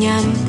nyaman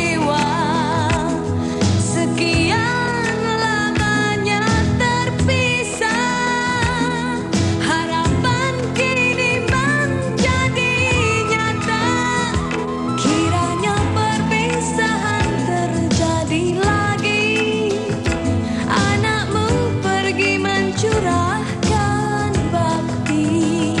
curahkan bakti.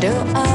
Doa